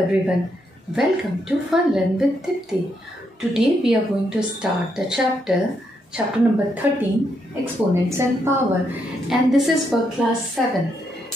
everyone, welcome to Fun Learn with Deepti. Today we are going to start the chapter, chapter number 13, Exponents and Power, and this is for class 7.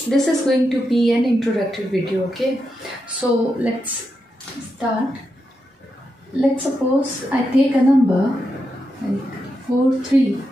This is going to be an introductory video, okay? So let's start. Let's suppose I take a number like 4 3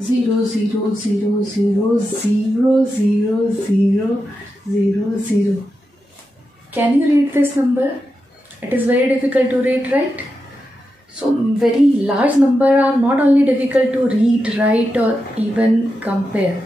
0 0 0 0 0 0 0 0 0 can you read this number? It is very difficult to read, right? So very large number are not only difficult to read, write or even compare.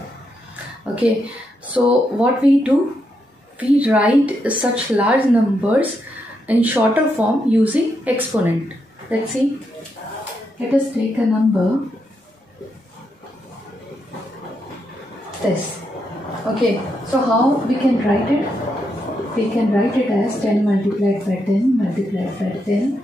Okay, so what we do? We write such large numbers in shorter form using exponent. Let's see. Let us take a number. This. Okay, so how we can write it? We can write it as 10 multiplied by 10 multiplied by 10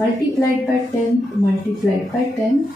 multiplied by 10 multiplied by 10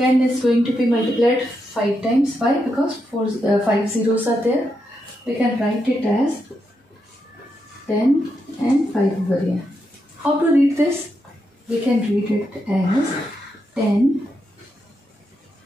10 is going to be multiplied 5 times. Why? Because four, uh, 5 zeros are there. We can write it as 10 and 5 over here. How to read this? We can read it as 10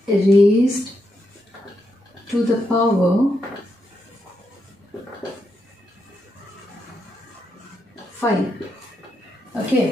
raised to the power 5 okay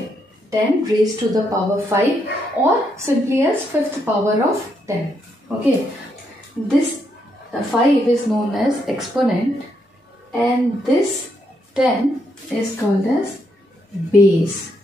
10 raised to the power 5 or simply as fifth power of 10 okay this uh, 5 is known as exponent and this 10 is called as base.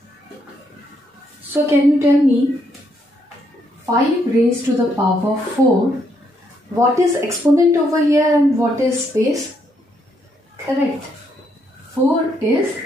So can you tell me 5 raised to the power 4 what is exponent over here and what is base correct. 4 is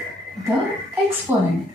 the exponent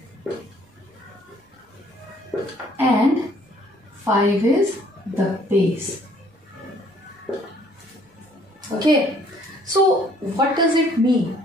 and 5 is the base okay so what does it mean?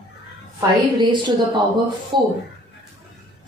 5 raised to the power 4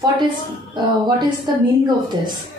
what is uh, what is the meaning of this?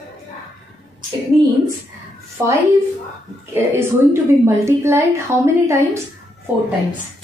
It means 5 is going to be multiplied how many times? 4 times.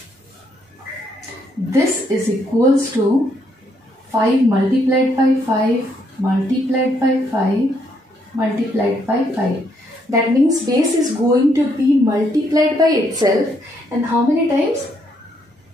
This is equals to 5 multiplied by 5 multiplied by 5 multiplied by 5. That means base is going to be multiplied by itself and how many times?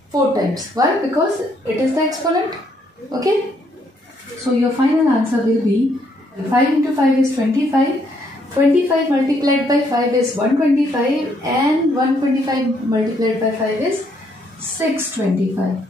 4 times. Why? Because it is the exponent. Okay? So your final answer will be 5 into 5 is 25. 25 multiplied by 5 is 125 and 125 multiplied by 5 is 625.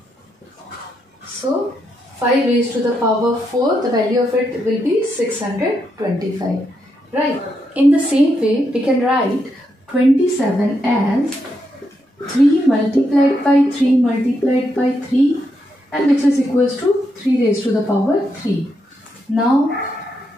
So 5 raised to the power 4, the value of it will be 625. Right. In the same way, we can write 27 as 3 multiplied by 3 multiplied by 3 and which is equals to 3 raised to the power 3. Now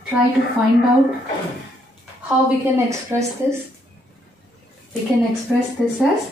try to find out how we can express this. We can express this as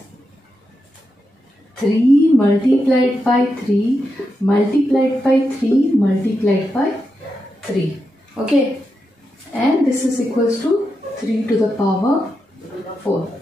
3 multiplied by 3 multiplied by 3 multiplied by 3 okay? And this is equals to 3 to the power 4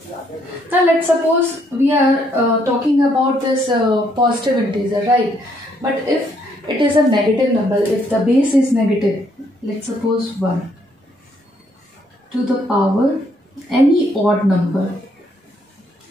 now let's suppose we are uh, talking about this uh, positive integer right? But if it is a negative number if the base is negative let's suppose 1 to the power any odd number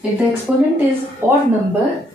if the exponent is odd number,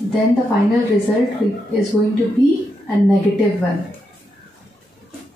then the final result is going to be a negative 1.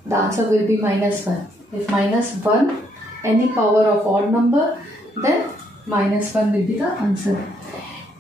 The answer will be minus 1. If minus 1, any power of odd number, then minus 1 will be the answer.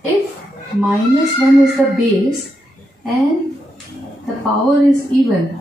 If minus 1 is the base and the power is even,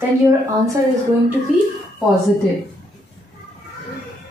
then your answer is going to be positive.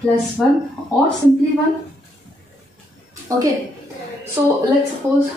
Plus 1 or simply 1 okay so let's suppose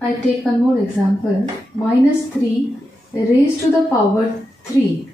I take one more example. Minus 3 raised to the power 3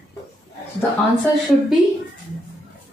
so the answer should be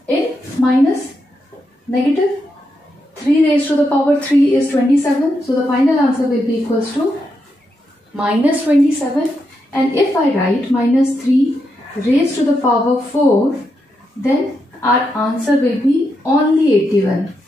in minus negative 3 raised to the power 3 is 27 so the final answer will be equals to minus 27 and if I write minus 3 raised to the power 4 then our answer will be only 81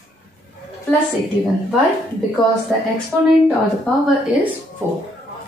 plus 81. Why? Because the exponent or the power is 4.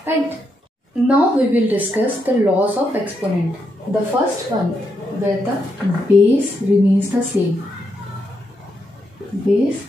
Right? Now we will discuss the laws of exponent. The first one where the base remains the same. Base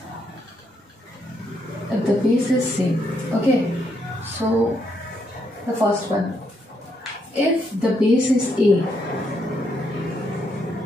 if the base is same. Okay. So the first one. If the base is A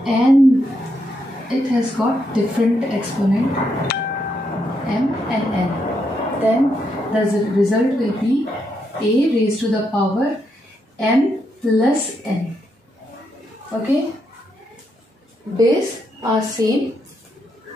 and it has got different exponent m and n. Then the result will be a raised to the power m plus n. Okay? Base are same.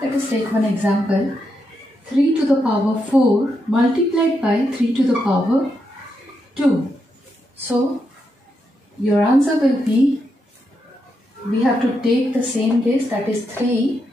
Let us take one example. 3 to the power 4 multiplied by 3 to the power 2 so your answer will be we have to take the same base that is 3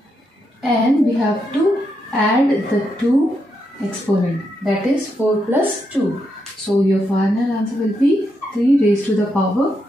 and we have to add the two exponent. That is 4 plus 2 so your final answer will be 3 raised to the power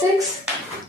6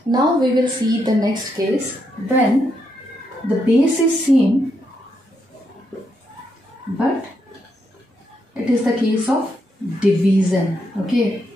now we will see the next case. When the base is same but it is the case of division. Okay?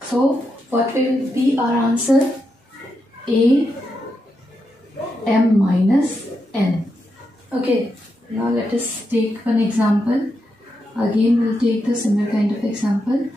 So what will be our answer? A m minus n. Okay now let us take one example. Again we'll take the similar kind of example.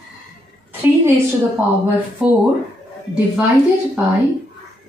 3 raised to the power 4 divided by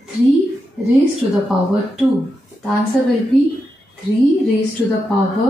3 raised to the power 2 the answer will be 3 raised to the power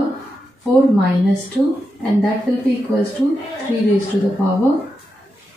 4 minus 2 and that will be equals to 3 raised to the power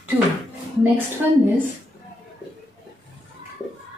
2 next one is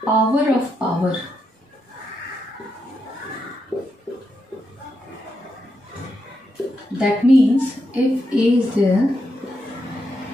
power of power. That means if A is there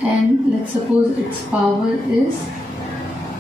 and let's suppose its power is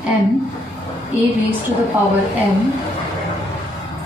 m, A raised to the power m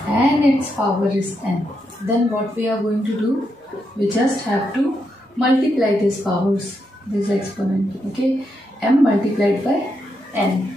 and its power is n. Then what we are going to do? We just have to multiply these powers, this exponent, okay? m multiplied by n.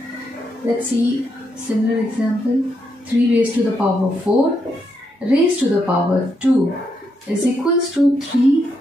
Let's see similar example. 3 raised to the power 4 raised to the power 2 is equals to 3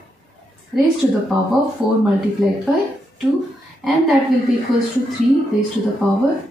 raised to the power 4 multiplied by 2 and that will be equals to 3 raised to the power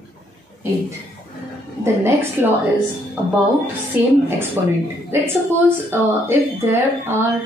8. The next law is about same exponent. Let's suppose uh, if there are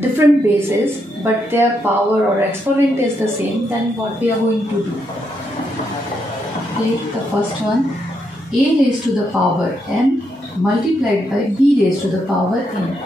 different bases but their power or exponent is the same then what we are going to do? Take the first one a raised to the power n multiplied by b raised to the power n.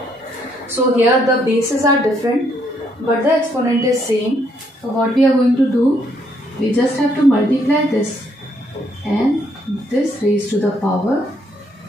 So here the bases are different but the exponent is same. So what we are going to do? We just have to multiply this and this raised to the power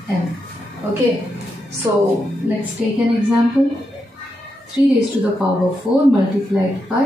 m. Okay. So let's take an example. 3 raised to the power 4 multiplied by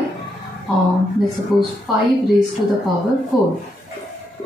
um, let's suppose 5 raised to the power 4.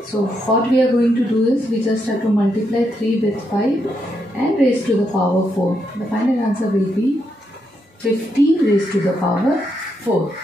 So what we are going to do is we just have to multiply 3 with 5 and raised to the power 4. The final answer will be 15 raised to the power 4.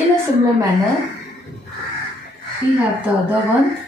In a similar manner, we have the other one.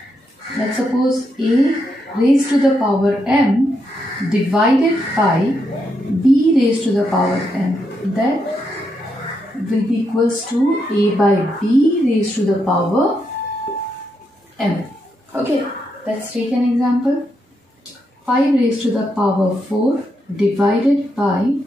Let's suppose a raised to the power m divided by b raised to the power m. That will be equals to a by b raised to the power m. Okay, let's take an example. 5 raised to the power 4 divided by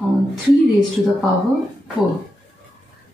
um, 3 raised to the power 4.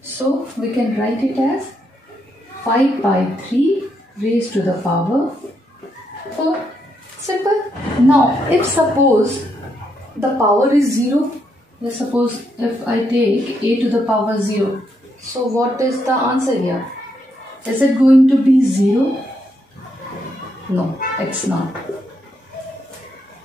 So we can write it as 5 by 3 raised to the power 4. Simple. Now, if suppose the power is 0, let's suppose if I take a to the power 0. So what is the answer here? Is it going to be 0? No, it's not.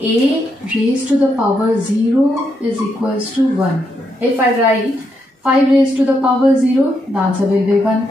A raised to the power 0 is equals to 1. If I write 5 raised to the power 0, the answer will be 1.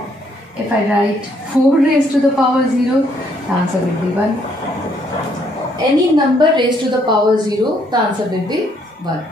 If I write 4 raised to the power 0, the answer will be 1. Any number raised to the power 0, the answer will be 1.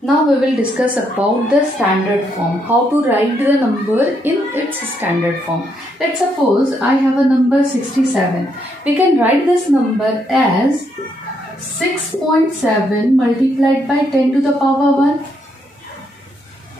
Now we will discuss about the standard form. How to write the number in its standard form. Let's suppose I have a number 67. We can write this number as 6.7 multiplied by 10 to the power 1.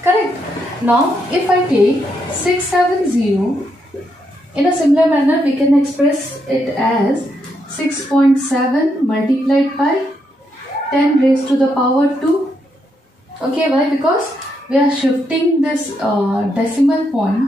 Correct. Now if I take 670 In a similar manner, we can express it as 6.7 multiplied by 10 raised to the power 2. Okay, why? Because we are shifting this uh, decimal point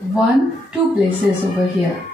1, 2 places over here.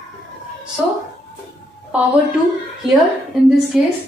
So, power 2 here in this case,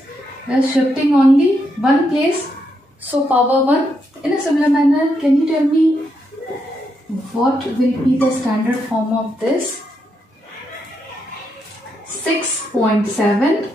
we are shifting only one place. So, power 1. In a similar manner, can you tell me what will be the standard form of this? 6.7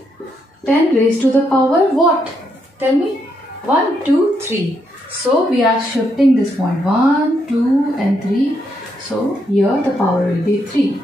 10 raised to the power what? Tell me. 1, 2, 3. So we are shifting this point 1, 2 and 3. So here the power will be 3.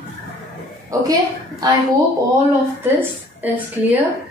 Okay, I hope all of this is clear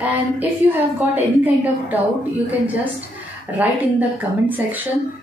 and if you have got any kind of doubt you can just write in the comment section